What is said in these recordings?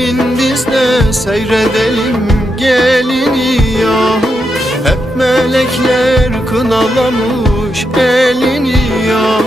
Gelin biz de seyredelim gelini yahu Hep melekler kınalamış elini yahu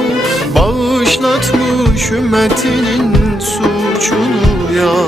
Bağışlatmış ümmetinin suçunu yahu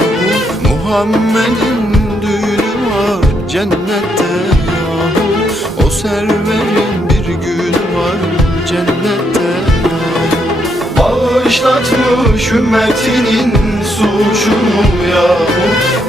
Muhammed'in düğünü var cennette yahu O serverin bir günü var cennette Bağışlatmış ümmetinin suçunu yahu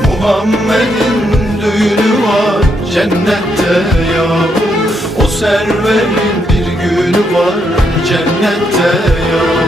Muhammed'in düğünü var cennette yahu O serverin bir günü var cennette yahu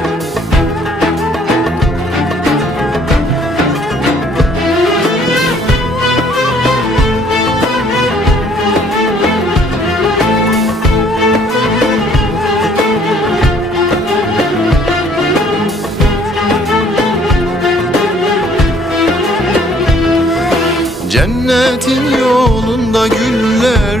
Cennetin yolunda güller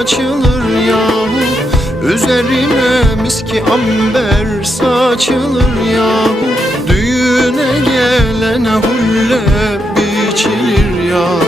açılır yahu. Üzerine miski amber saçılır yahu. Düğüne gelene hulle biçilir yahu.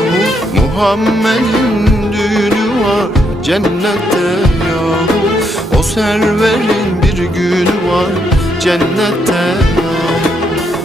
Muhammed'in düğünü var cennette yahu. O serverin bir günü var cennette yahu.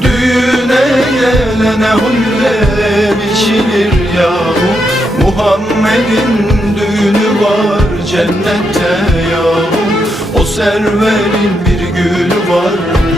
Düğüne gelene hulle biçilir Muhammed'in düğünü var cennette yahu O serverin bir günü var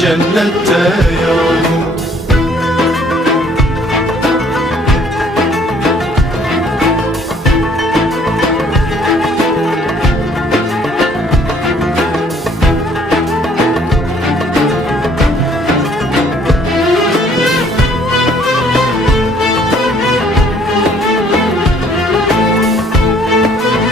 cennette yahu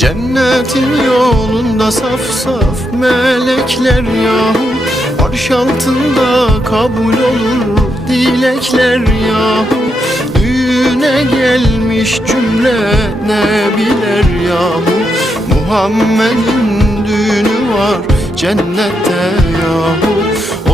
Cennetin yolunda saf saf melekler yahu. Arş altında kabul olur dilekler yahu. Düğüne gelmiş cümle nebiler yahu. Muhammed'in düğünü var cennette yahu.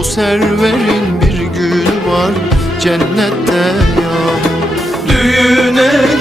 O serverin bir günü var cennette yahu. Düğüne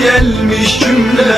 gelmiş cümle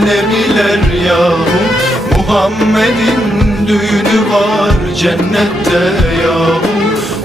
nebiler yahu? Muhammed'in düğünü var cennette yahu.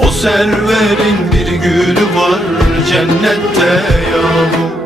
O serverin bir günü var cennette yahu